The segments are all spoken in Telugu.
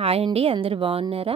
హాయ్ అండి అందరూ బాగున్నారా?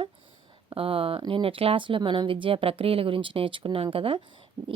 నిన్న క్లాస్లో మనం విద్యా ప్రక్రియల గురించి నేర్చుకున్నాం కదా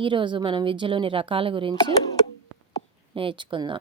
ఈరోజు మనం విద్యలోని రకాల గురించి నేర్చుకుందాం.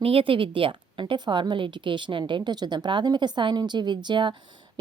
నియతి విద్య అంటే ఫార్మల్ ఎడ్యుకేషన్ అంటే ఏంటో చూద్దాం. ప్రాథమిక స్థాయి నుంచి విద్య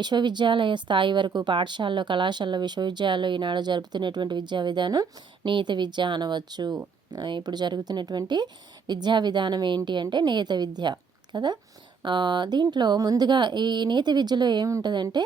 విశ్వవిద్యాలయ స్థాయి వరకు పాఠశాలలో కళాశాలలో విశ్వవిద్యాలయంలో ఈనాడు జరుపుతున్నటువంటి విద్యా విధానం నియత విద్య అనవచ్చు. ఇప్పుడు జరుగుతున్నటువంటి విద్యా విధానం ఏంటి అంటే నియత విద్య కదా. దీంట్లో ముందుగా ఈ నీతి విద్యలో ఏముంటుందంటే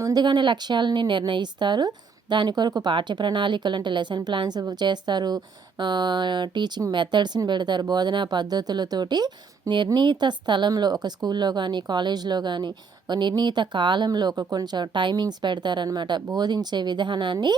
ముందుగానే లక్ష్యాలని నిర్ణయిస్తారు. దాని కొరకు పాఠ్య ప్రణాళికలు అంటే లెసన్ ప్లాన్స్ చేస్తారు. టీచింగ్ మెథడ్స్ని పెడతారు. బోధనా పద్ధతులతోటి నిర్ణీత స్థలంలో ఒక స్కూల్లో కానీ కాలేజ్లో కానీ నిర్ణీత కాలంలో ఒక కొంచెం టైమింగ్స్ పెడతారనమాట బోధించే విధానాన్ని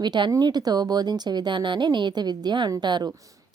వీటన్నిటితో బోధించే విధానాన్ని నీతి విద్య అంటారు.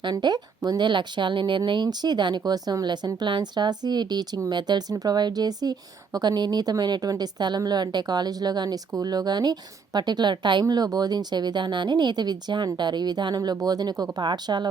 అంటే ముందే లక్ష్యాలని నిర్ణయించి దానికోసం లెసన్ ప్లాన్స్ రాసి టీచింగ్ మెథడ్స్ని ప్రొవైడ్ చేసి ఒక నిర్ణీతమైనటువంటి స్థలంలో అంటే కాలేజ్లో కానీ స్కూల్లో కానీ పర్టికులర్ టైంలో బోధించే విధానాన్ని నేత విద్య అంటారు. ఈ విధానంలో బోధనకు ఒక పాఠశాల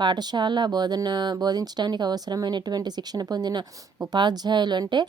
పాఠశాల బోధన బోధించడానికి అవసరమైనటువంటి శిక్షణ పొందిన ఉపాధ్యాయులు అంటే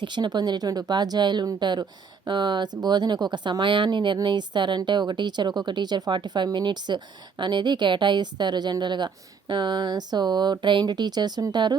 శిక్షణ పొందినటువంటి ఉపాధ్యాయులు ఉంటారు. బోధనకు ఒక సమయాన్ని నిర్ణయిస్తారంటే ఒక టీచర్ ఒక్కొక్క టీచర్ ఫార్టీ ఫైవ్ మినిట్స్ అనేది కేటాయిస్తారు జనరల్గా. సో ట్రైన్డ్ టీచర్స్ ఉంటారు.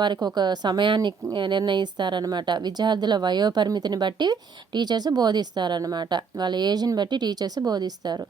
వారికి ఒక సమయాన్ని నిర్ణయిస్తారనమాట విద్యార్థుల వయోపరిమితిని బట్టి టీచర్స్ బోధిస్తారనమాట వాళ్ళ ఏజ్ని బట్టి టీచర్స్ బోధిస్తారు.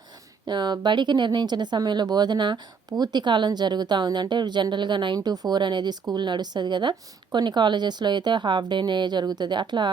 బడికి నిర్ణయించిన సమయంలో బోధన పూర్తి కాలం జరుగుతూ ఉంది. అంటే జనరల్గా నైన్ టు ఫోర్ అనేది స్కూల్ నడుస్తుంది కదా. కొన్ని కాలేజెస్లో అయితే హాఫ్ డేనే జరుగుతుంది. అట్లా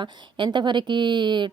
ఎంతవరకు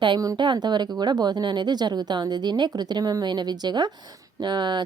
టైం ఉంటే అంతవరకు కూడా బోధన అనేది జరుగుతూ ఉంది. దీన్నే కృత్రిమమైన విద్యగా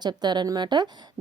చెప్తారనమాట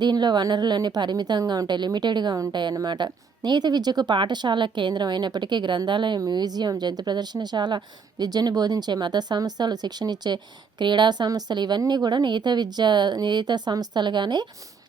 దీనిలో వనరులన్నీ పరిమితంగా ఉంటాయి లిమిటెడ్గా ఉంటాయి అన్నమాట నేత విద్యకు పాఠశాల కేంద్రం అయినప్పటికీ గ్రంథాలయం మ్యూజియం జంతు ప్రదర్శనశాల విద్యను బోధించే మత సంస్థలు శిక్షణ ఇచ్చే క్రీడా సంస్థలు ఇవన్నీ కూడా నేత విద్య నేత సంస్థలుగానే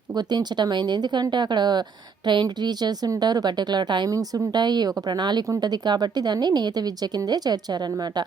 గుర్తించటం అయింది ఎందుకంటే అక్కడ ట్రైన్డ్ టీచర్స్ ఉంటారు పర్టికులర్ టైమింగ్స్ ఉంటాయి ఒక ప్రణాళిక ఉంటుంది కాబట్టి దాన్ని నేత విద్య కిందే చేర్చారనమాట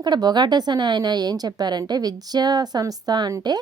ఇక్కడ బొగాటస్ అని ఆయన ఏం చెప్పారంటే విద్యా సంస్థ అంటే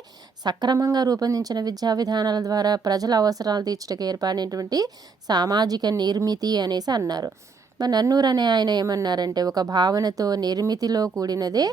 సక్రమంగా రూపొందించిన విద్యా విధానాల ద్వారా ప్రజల అవసరాలు తీర్చడానికి ఏర్పడినటువంటి సామాజిక నిర్మితి అనేసి అన్నారు. మరి నన్నూరు అనే ఆయన ఏమన్నారంటే ఒక భావనతో నిర్మితిలో కూడినదే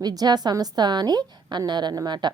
విద్యా సంస్థ అని అన్నారన్నమాట.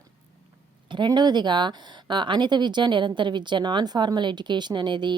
రెండవదిగా అనిత విద్య నిరంతర విద్య నాన్ ఫార్మల్ ఎడ్యుకేషన్ అనేది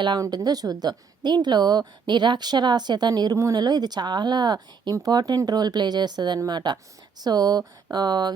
ఎలా ఉంటుందో చూద్దాం. దీంట్లో నిరాక్షరాస్యత నిర్మూలనలో ఇది చాలా ఇంపార్టెంట్ రోల్ ప్లే చేస్తుంది అనమాట సో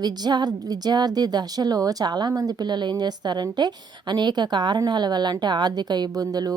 విద్యార్థి విద్యార్థి దశలో చాలామంది పిల్లలు ఏం చేస్తారంటే అనేక కారణాల వల్ల అంటే ఆర్థిక ఇబ్బందులు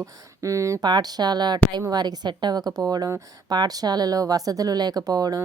పాఠశాల టైం వారికి సెట్ అవ్వకపోవడం పాఠశాలలో వసతులు లేకపోవడం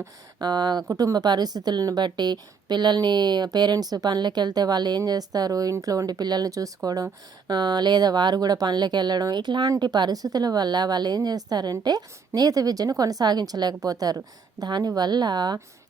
కుటుంబ పరిస్థితులను బట్టి పిల్లల్ని పేరెంట్స్ పనులకు వెళ్తే వాళ్ళు ఏం చేస్తారు? ఇంట్లో ఉండి పిల్లల్ని చూసుకోవడం లేదా వారు కూడా పనులకు వెళ్ళడం ఇట్లాంటి పరిస్థితుల వల్ల వాళ్ళు ఏం చేస్తారంటే నేత విద్యను కొనసాగించలేకపోతారు. దానివల్ల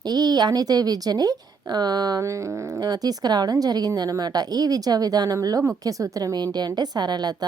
ఈ అనిత విద్యని తీసుకురావడం జరిగిందనమాట. ఈ విద్యా విధానంలో ముఖ్య సూత్రం ఏంటి అంటే సరళత.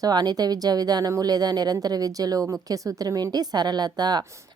సో అనిత విద్యా విధానము లేదా నిరంతర విద్యలో ముఖ్య సూత్రం ఏంటి? సరళత.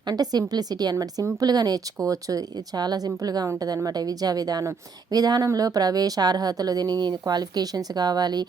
అంటే సింప్లిసిటీ అనమాట సింపుల్గా నేర్చుకోవచ్చు. ఇది చాలా సింపుల్గా ఉంటుంది అనమాట విద్యా విధానం. విధానంలో ప్రవేశ అర్హతలు దీని క్వాలిఫికేషన్స్ కావాలి.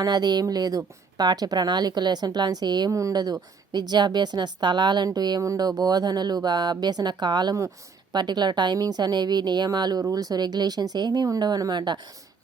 అన్నది ఏం లేదు. పాఠ్య ప్రణాళికలు లెసన్ ప్లాన్స్ ఏముండదు. విద్యాభ్యాసన స్థలాలంటూ ఏముండవు. బోధనలు అభ్యసన కాలము పర్టికులర్ టైమింగ్స్ అనేవి నియమాలు రూల్స్ రెగ్యులేషన్స్ ఏమీ ఉండవు అనమాట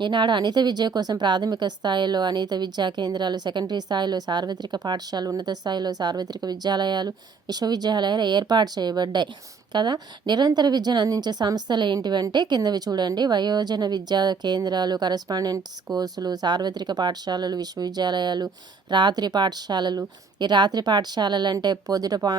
ఈనాడు అనిత విద్య కోసం ప్రాథమిక స్థాయిలో అనిత విద్యా కేంద్రాలు సెకండరీ స్థాయిలో సార్వత్రిక పాఠశాలలు ఉన్నత స్థాయిలో సార్వత్రిక విద్యాలయాలు విశ్వవిద్యాలయాలు ఏర్పాటు చేయబడ్డాయి. కదా? నిరంతర విద్యను అందించే సంస్థలు ఏంటివంటే కిందవి చూడండి వయోజన విద్యా కేంద్రాలు కరస్పాండెంట్స్ కోర్సులు సార్వత్రిక పాఠశాలలు విశ్వవిద్యాలయాలు రాత్రి పాఠశాలలు. ఈ రాత్రి పాఠశాలలు అంటే పొద్దుట పా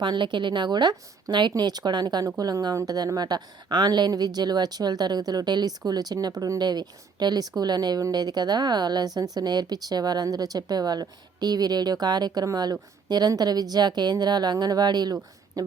పనులకు వెళ్ళినా కూడా నైట్ నేర్చుకోవడానికి అనుకూలంగా ఉంటుంది అనమాట ఆన్లైన్ విద్యలు వర్చువల్ తరగతులు టెలిస్కూలు చిన్నప్పుడు ఉండేవి. టెలిస్కూల్ అనేవి ఉండేది కదా? లెసన్స్ నేర్పించేవారు అందులో చెప్పేవాళ్ళు. టీవీ రేడియో కార్యక్రమాలు నిరంతర విద్యా కేంద్రాలు అంగన్వాడీలు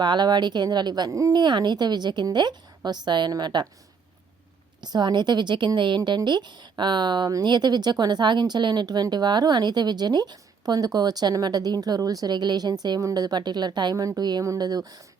బాలవాడి కేంద్రాలు ఇవన్నీ అనిత విద్య కిందే వస్తాయన్నమాట. సో అనిత విద్య కింద ఏంటండి? నియత విద్య కొనసాగించలేనటువంటి వారు అనిత విద్యని పొందుకోవచ్చు అనమాట దీంట్లో రూల్స్ రెగ్యులేషన్స్ ఏముండదు పర్టికులర్ టైం అంటూ ఏముండదు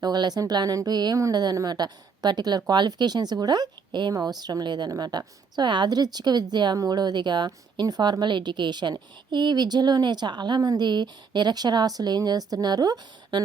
ఒక లెసన్ ప్లాన్ అంటూ ఏముండదు అనమాట పర్టికులర్ క్వాలిఫికేషన్స్ కూడా ఏం అవసరం లేదనమాట సో యాదృచ్ఛిక విద్య మూడవదిగా ఇన్ఫార్మల్ ఎడ్యుకేషన్ ఈ విద్యలోనే చాలామంది నిరక్షరాస్యులు ఏం చేస్తున్నారు?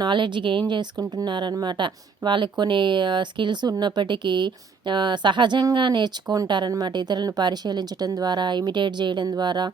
నాలెడ్జ్ గెయిన్ చేసుకుంటున్నారనమాట వాళ్ళకి కొన్ని స్కిల్స్ ఉన్నప్పటికీ సహజంగా నేర్చుకుంటారనమాట ఇతరులను పరిశీలించడం ద్వారా ఇమిటేట్ చేయడం ద్వారా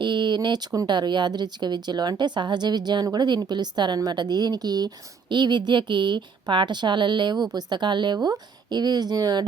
ఈ నేర్చుకుంటారు యాదృచ్ఛిక విద్యలో. అంటే సహజ విద్య అని కూడా దీన్ని పిలుస్తారనమాట దీనికి ఈ విద్యకి పాఠశాలలు లేవు పుస్తకాలు లేవు ఇవి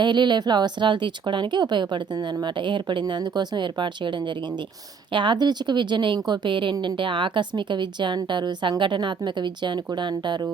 డైలీ లైఫ్లో అవసరాలు తీర్చుకోవడానికి ఉపయోగపడుతుంది అనమాట ఏర్పడింది అందుకోసం ఏర్పాటు చేయడం జరిగింది. యాదృచ్ఛిక విద్యనే ఇంకో పేరు ఏంటంటే ఆకస్మిక విద్య అంటారు సంఘటనాత్మక విద్య అని కూడా అంటారు.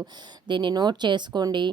దీన్ని నోట్ చేసుకోండి.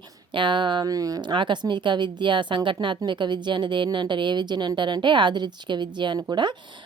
ఆకస్మిక విద్య సంఘటనాత్మక విద్య అనేది ఏంటంటారు ఏ విద్యను అంటారంటే యాదృచ్ఛిక విద్య అని కూడా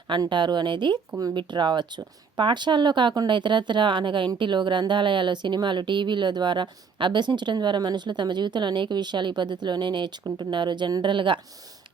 అంటారు అనేది బిట్ రావచ్చు. పాఠశాలలో కాకుండా ఇతరత్ర అనగా ఇంటిలో గ్రంథాలయాలు సినిమాలు టీవీల ద్వారా అభ్యసించడం ద్వారా మనుషులు తమ జీవితంలో అనేక విషయాలు ఈ పద్ధతిలోనే నేర్చుకుంటున్నారు. జనరల్గా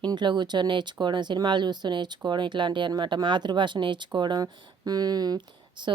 ఇంట్లో కూర్చొని నేర్చుకోవడం సినిమాలు చూస్తూ నేర్చుకోవడం ఇట్లాంటివి అనమాట మాతృభాష నేర్చుకోవడం సో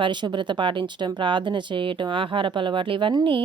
పరిశుభ్రత పాటించడం ప్రార్థన చేయటం ఆహారపు అలవాట్లు ఇవన్నీ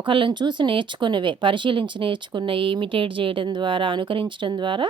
ఒకళ్ళని చూసి నేర్చుకున్నవే. పరిశీలించి నేర్చుకున్నవి ఇమిటేట్ చేయడం ద్వారా అనుకరించడం ద్వారా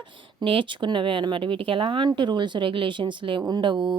నేర్చుకున్నవే అనమాట వీటికి ఎలాంటి రూల్స్ రెగ్యులేషన్స్ లే ఉండవు.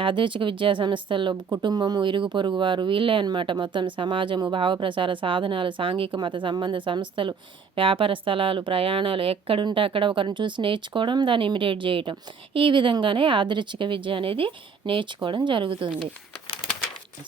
యాదృచ్ఛిక విద్యా సంస్థల్లో కుటుంబము ఇరుగు పొరుగు వారు వీళ్ళే అనమాట మొత్తం. సమాజము భావప్రసార సాధనాలు సాంఘిక మత సంబంధ సంస్థలు వ్యాపార స్థలాలు ప్రయాణాలు ఎక్కడుంటే అక్కడ ఒకరిని చూసి నేర్చుకోవడం దాన్ని ఇమిటేట్ చేయటం. ఈ విధంగానే యాదృచ్ఛిక విద్య అనేది నేర్చుకోవడం జరుగుతుంది.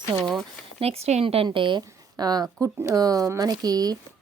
సో నెక్స్ట్ ఏంటంటే కుట్ మనకి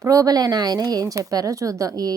ప్రోబలైన ఆయన ఏం చెప్పారో చూద్దాం. ఈ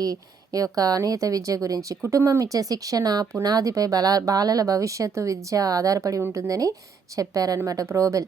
ఈ యొక్క అనియత విద్య గురించి. కుటుంబం ఇచ్చే శిక్షణ పునాదిపై బల బాలల భవిష్యత్తు విద్య ఆధారపడి ఉంటుందని చెప్పారనమాట ప్రోబెల్.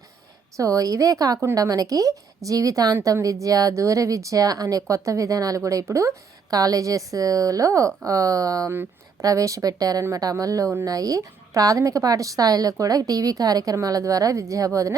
సో ఇవే కాకుండా మనకి జీవితాంతం విద్య దూర విద్య అనే కొత్త విధానాలు కూడా ఇప్పుడు కాలేజెస్లో ప్రవేశపెట్టారనమాట అమల్లో ఉన్నాయి. ప్రాథమిక పాఠశాలలో కూడా టీవీ కార్యక్రమాల ద్వారా విద్యాబోధన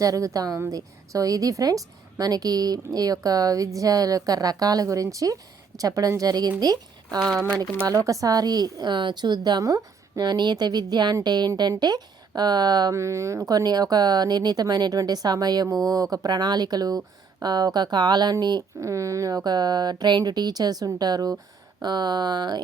జరుగుతూ ఉంది. సో ఇది ఫ్రెండ్స్ మనకి ఈ యొక్క విద్య యొక్క రకాల గురించి చెప్పడం జరిగింది. మనకి మరొకసారి చూద్దాము. నియత విద్య అంటే ఏంటంటే కొన్ని ఒక నిర్ణీతమైనటువంటి సమయము ఒక ప్రణాళికలు ఒక కాలాన్ని ఒక ట్రైన్డ్ టీచర్స్ ఉంటారు.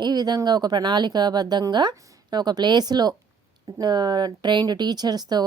ఈ విధంగా ఒక ప్రణాళికాబద్ధంగా ఒక ప్లేస్లో ట్రైన్డ్ టీచర్స్తో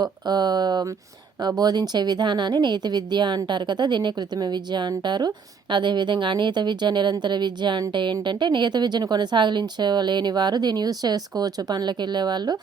బోధించే విధానాన్ని నేతి విద్య అంటారు కదా దీన్నే కృత్రిమ విద్య అంటారు. అదేవిధంగా అనీత విద్య నిరంతర విద్య అంటే ఏంటంటే నేత విద్యను కొనసాగించలేని వారు దీన్ని యూజ్ చేసుకోవచ్చు. పనులకు వెళ్ళే వాళ్ళు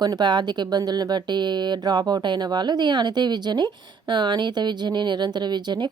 కొన్ని ఆర్థిక ఇబ్బందులను బట్టి డ్రాప్ అవుట్ అయిన వాళ్ళు దీని అనిత విద్యని అనీత విద్యని నిరంతర విద్యని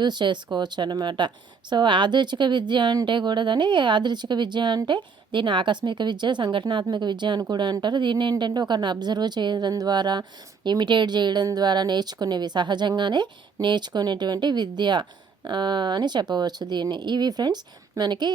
యూజ్ చేసుకోవచ్చు అనమాట సో యాదృచ్ఛిక విద్య అంటే కూడా దాన్ని యాదృచ్ఛిక విద్య అంటే దీన్ని ఆకస్మిక విద్య సంఘటనాత్మక విద్య అని కూడా అంటారు. దీన్ని ఏంటంటే ఒకరిని అబ్జర్వ్ చేయడం ద్వారా ఇమిటేట్ చేయడం ద్వారా నేర్చుకునేవి సహజంగానే నేర్చుకునేటువంటి విద్య అని చెప్పవచ్చు దీన్ని. ఇవి ఫ్రెండ్స్ మనకి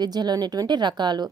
విద్యలో ఉన్నటువంటి రకాలు.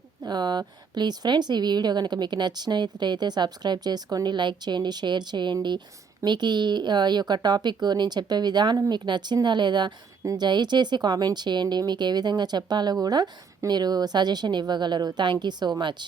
ప్లీజ్ ఫ్రెండ్స్ ఈ వీడియో కనుక మీకు నచ్చినట్లయితే సబ్స్క్రైబ్ చేసుకోండి లైక్ చేయండి షేర్ చేయండి. మీకు ఈ యొక్క టాపిక్ నేను చెప్పే విధానం మీకు నచ్చిందా లేదా దయచేసి కామెంట్ చేయండి. మీకు ఏ విధంగా చెప్పాలో కూడా మీరు సజెషన్ ఇవ్వగలరు థ్యాంక్ యూ సో మచ్